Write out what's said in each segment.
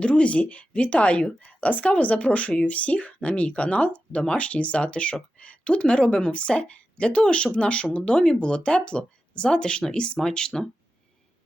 Друзі, вітаю! Ласкаво запрошую всіх на мій канал Домашній затишок. Тут ми робимо все для того, щоб в нашому домі було тепло, затишно і смачно.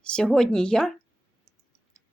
Сьогодні я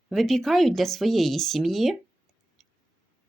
випікаю для своєї сім'ї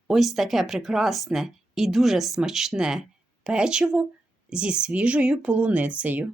ось таке прекрасне і дуже смачне печиво зі свіжою полуницею.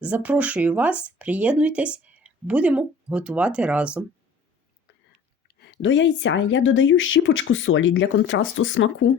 Запрошую вас, приєднуйтесь, будемо готувати разом. До яйця я додаю щіпочку солі для контрасту смаку.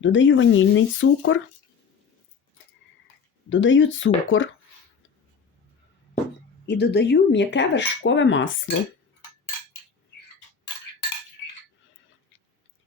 Додаю ванільний цукор, додаю цукор і додаю м'яке вершкове масло.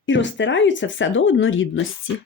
І розтираю це все до однорідності.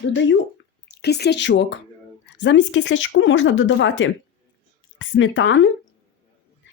Додаю кислячок. Замість кислячку можна додавати сметану,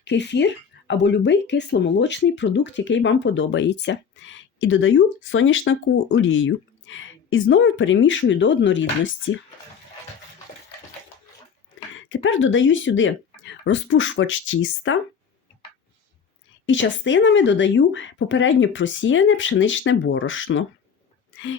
кефір або будь-який кисломолочний продукт, який вам подобається. І додаю соняшнику олію. І знову перемішую до однорідності. Тепер додаю сюди розпушувач тіста і частинами додаю попередньо просіяне пшеничне борошно.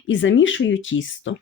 І замішую тісто.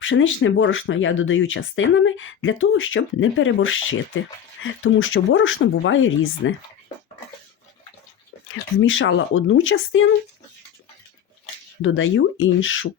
Пшеничне борошно я додаю частинами для того, щоб не переборщити, тому що борошно буває різне. Вмішала одну частину, додаю іншу.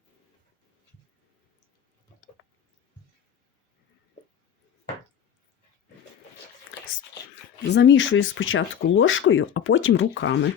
Замішую спочатку ложкою, а потім руками.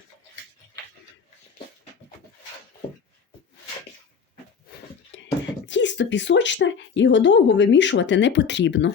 Тісто пісочне, його довго вимішувати не потрібно.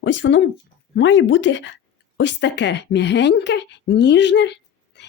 Ось воно має бути ось таке м'ягеньке, ніжне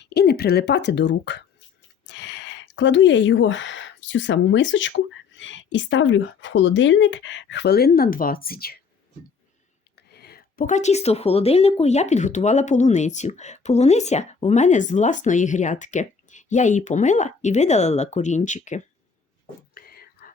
і не прилипати до рук. Кладу я його в цю саму мисочку і ставлю в холодильник хвилин на 20. Поки тісто в холодильнику, я підготувала полуницю. Полуниця в мене з власної грядки. Я її помила і видалила корінчики.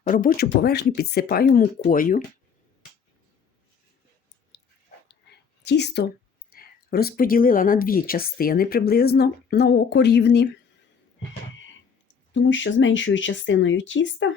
Робочу поверхню підсипаю мукою. Тісто розподілила на дві частини приблизно на око рівні, тому що з меншою частиною тіста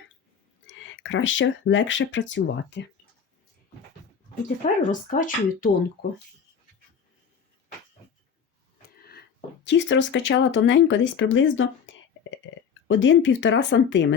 краще легше працювати. І тепер розкачую тонко. Тісто розкачала тоненько, десь приблизно 1-1,5 см.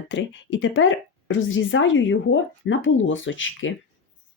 І тепер розрізаю його на полосочки.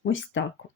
Ось так от.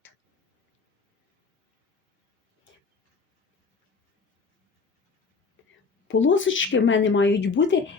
Полосочки в мене мають бути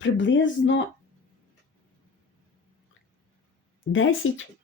приблизно 10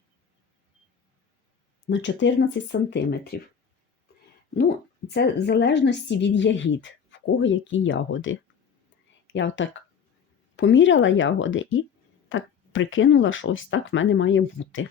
на 14 сантиметрів. Ну, це в залежності від ягід, в кого які ягоди. Я отак поміряла ягоди і прикинула, що ось так в мене має бути.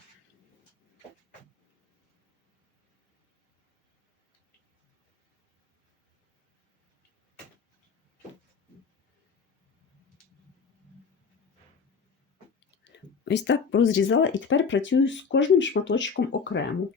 Ось так розрізала і тепер працюю з кожним шматочком окремо.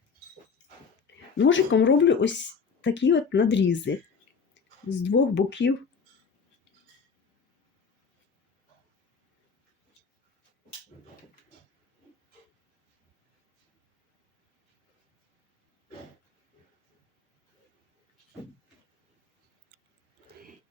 Ножиком роблю ось такі от надрізи з двох боків.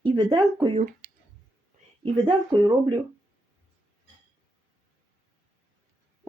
І виделкою, і виделкою роблю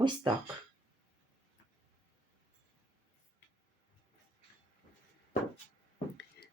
Ось так.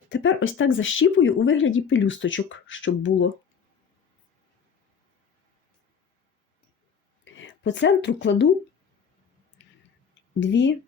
Тепер ось так защіпую у вигляді пелюсточок, щоб було. По центру кладу дві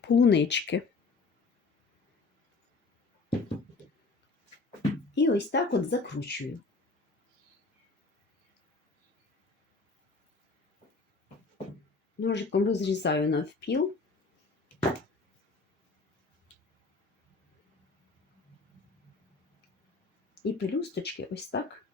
полунички. І ось так от закручую. Ножиком розрізаю навпіл. І пелюсточки ось так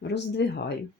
роздвигаю.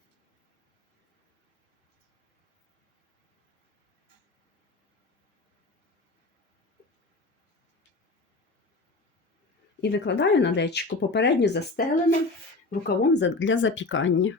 І викладаю на дечко попередньо застеленим рукавом для запікання.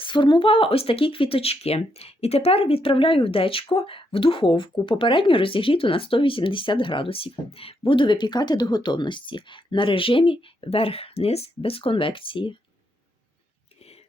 Сформувала ось такі квіточки. І тепер відправляю в дечко в духовку, попередньо розігріту на 180 градусів. Буду випікати до готовності на режимі верх-низ без конвекції.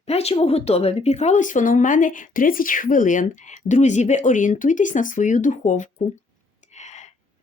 Печиво готове. Випікалось воно в мене 30 хвилин. Друзі, ви орієнтуйтесь на свою духовку.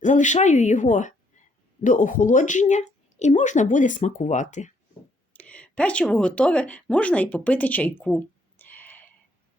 Залишаю його до охолодження і можна буде смакувати. Печиво готове, можна і попити чайку.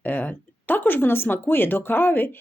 Е, Також воно смакує до кави,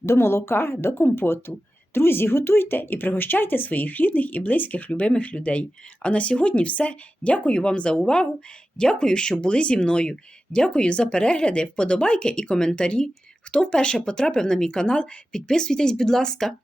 до молока, до компоту. Друзі, готуйте і пригощайте своїх рідних і близьких любимих людей. А на сьогодні все. Дякую вам за увагу. Дякую, що були зі мною. Дякую за перегляди, вподобайки і коментарі. Хто вперше потрапив на мій канал, підписуйтесь, будь ласка.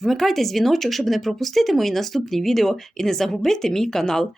Вмикайте дзвіночок, щоб не пропустити мої наступні відео і не загубити мій канал.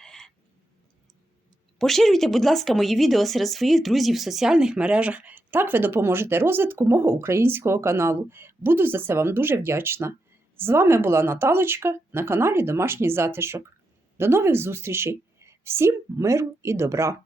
Поширюйте, будь ласка, мої відео серед своїх друзів в соціальних мережах. Так ви допоможете розвитку мого українського каналу. Буду за це вам дуже вдячна. З вами була Наталочка на каналі Домашній затишок. До нових зустрічей! Всім миру і добра!